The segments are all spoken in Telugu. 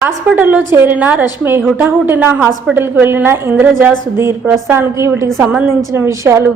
హాస్పిటల్లో చేరిన రష్మి హుటాహుటిన హాస్పిటల్కి వెళ్ళిన ఇంద్రజ సుధీర్ ప్రస్తుతానికి వీటికి సంబంధించిన విషయాలు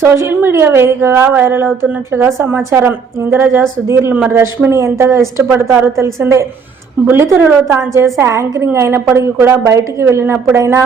సోషల్ మీడియా వేదికగా వైరల్ అవుతున్నట్లుగా సమాచారం. ఇంద్రజ సుధీర్లు మరి రష్మిని ఎంతగా ఇష్టపడతారో తెలిసిందే. బుల్లితెరలో తాను చేసే యాంకరింగ్ అయినప్పటికీ కూడా బయటికి వెళ్ళినప్పుడైనా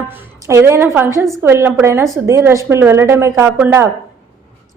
ఏదైనా ఫంక్షన్స్కి వెళ్ళినప్పుడైనా సుధీర్ రష్మిలు వెళ్ళడమే కాకుండా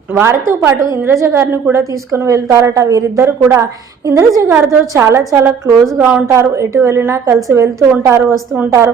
వారితో పాటు ఇంద్రజ గారిని కూడా తీసుకుని వెళ్తారట. వీరిద్దరు కూడా ఇంద్రజ గారితో చాలా చాలా క్లోజ్గా ఉంటారు. ఎటు వెళ్ళినా కలిసి వెళ్తూ ఉంటారు వస్తూ ఉంటారు.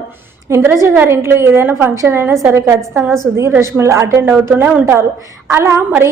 ఇంద్రజ గారి ఇంట్లో ఏదైనా ఫంక్షన్ అయినా సరే ఖచ్చితంగా సుధీర్ రష్మిలు అటెండ్ అవుతూనే ఉంటారు. అలా మరి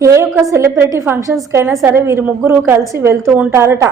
ఏ ఒక్క సెలబ్రిటీ ఫంక్షన్స్కైనా సరే వీరి ముగ్గురు కలిసి వెళ్తూ ఉంటారట.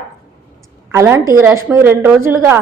అలాంటి రష్మి రెండు రోజులుగా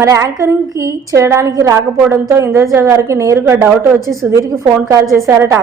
మరి యాంకరింగ్కి చేయడానికి రాకపోవడంతో ఇంద్రజ గారికి నేరుగా డౌట్ వచ్చి సుధీర్కి ఫోన్ కాల్ చేశారట.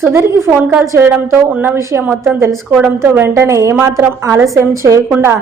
సుధీర్కి ఫోన్ కాల్ చేయడంతో ఉన్న విషయం మొత్తం తెలుసుకోవడంతో వెంటనే ఏమాత్రం ఆలస్యం చేయకుండా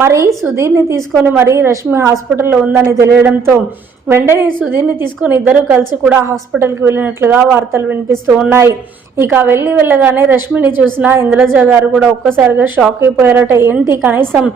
మరి సుధీర్ని తీసుకొని మరి రష్మి హాస్పిటల్లో ఉందని తెలియడంతో వెంటనే సుధీర్ని తీసుకొని ఇద్దరు కలిసి కూడా హాస్పిటల్కి వెళ్ళినట్లుగా వార్తలు వినిపిస్తూ ఉన్నాయి. ఇక వెళ్ళి వెళ్ళగానే రష్మిని చూసిన ఇంద్రజ గారు కూడా ఒక్కసారిగా షాక్ అయిపోయారట. ఏంటి కనీసం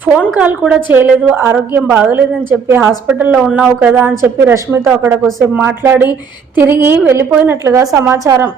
ఫోన్ కాల్ కూడా చేయలేదు ఆరోగ్యం బాగలేదని చెప్పి హాస్పిటల్లో ఉన్నావు కదా అని చెప్పి రష్మితో అక్కడ కొంచెం మాట్లాడి తిరిగి వెళ్ళిపోయినట్లుగా సమాచారం.